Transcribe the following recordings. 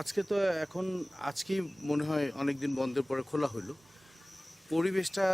আজকে তো এখন, আজকেই মনে হয় অনেক দিন বন্ধের পরে খোলা হলো পরিবেশটা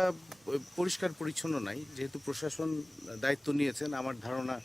পরিষ্কার পরিচ্ছন্ন নাই, যেহেতু প্রশাসন দায়িত্ব নিয়েছেন, আমার ধারণা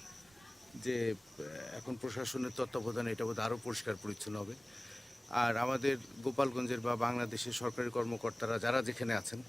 যে, এখন প্রশাসনের তত্ত্বাবধানে এটা বোধহয় আরও পরিষ্কার পরিচ্ছন্ন হবে। আর আমাদের গোপালগঞ্জের বা বাংলাদেশের সরকারি কর্মকর্তারা যারা যেখানে আছেন,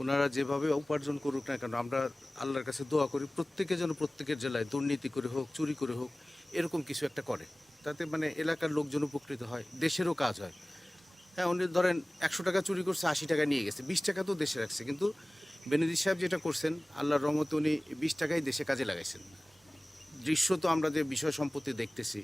ওনারা যেভাবে উপার্জন করুক না কেন, আমরা আল্লাহর কাছে দোয়া করি, প্রত্যেকে যেন প্রত্যেকের জেলায় দুর্নীতি করে হোক, চুরি করে হোক এরকম কিছু একটা করে। তাতে মানে এলাকার লোকজন উপকৃত হয়, দেশেরও কাজ হয়। হ্যাঁ উনি ধরেন একশো টাকা চুরি করছে, আশি টাকা নিয়ে গেছে, বিশ টাকা তো দেশে রাখছে। কিন্তু বেনেদি সাহেব যেটা করছেন, আল্লাহর রহমতে উনি বিশ টাকাই দেশে কাজে লাগাইছেন। দৃশ্য তো আমরা যে বিষয় সম্পত্তি দেখতেছি।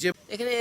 যে এখানে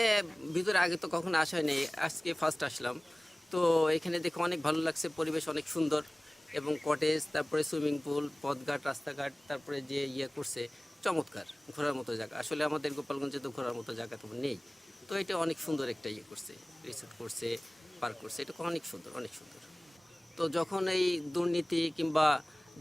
ভিতরে আগে তো কখনো আসা হয়নি আজকে ফার্স্ট আসলাম। তো এখানে দেখে অনেক ভালো লাগছে, পরিবেশ অনেক সুন্দর। এবং কটেজ তারপরে সুইমিং পুল পথঘাট, রাস্তাঘাট, তারপরে যে ইয়ে করছে চমৎকার, ঘোরার মতো জায়গা। আসলে আমাদের গোপালগঞ্জে তো ঘোরার মতো জায়গা তো নেই। তো এটা অনেক সুন্দর একটা ইয়ে করছে রিসোর্ট করছে পার্ক করছে, এটা অনেক সুন্দর অনেক সুন্দর। তো যখন এই দুর্নীতি কিংবা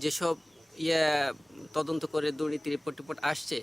যেসব ইয়ে তদন্ত করে দুর্নীতি রিপোর্ট টিপোর্ট আসছে,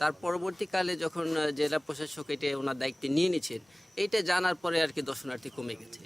তার পরবর্তীকালে যখন জেলা প্রশাসক এটা ওনার দায়িত্বে নিয়ে নিয়েছেন এইটা জানার পরে আর কি দর্শনার্থী কমে গেছে।